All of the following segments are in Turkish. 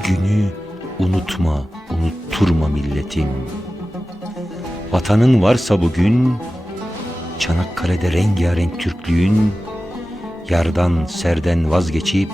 Bugünü unutma, unutturma milletim. Vatanın varsa bugün, Çanakkale'de rengarenk Türklüğün, yardan serden vazgeçip,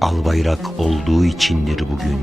al bayrak olduğu içindir bugün.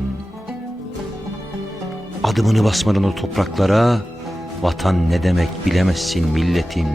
Adımını basmadan o topraklara, vatan ne demek bilemezsin milletim.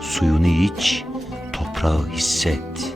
Suyunu iç, toprağı hisset.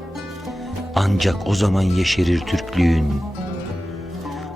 Ancak o zaman yeşerir Türklüğün.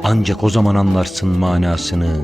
Ancak o zaman anlarsın manasını.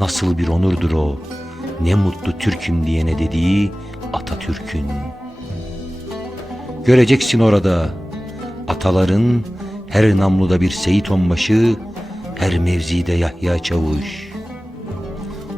Nasıl bir onurdur o. Ne mutlu Türk'üm diyene dediği Atatürk'ün. Göreceksin orada ataların her namluda bir Seyit Onbaşı, her mevzide Yahya Çavuş.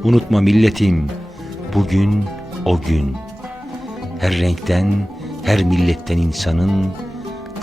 Unutma milletim, bugün o gün. Her renkten, her milletten insanın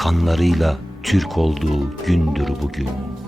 kanlarıyla Türk olduğu gündür bugün.''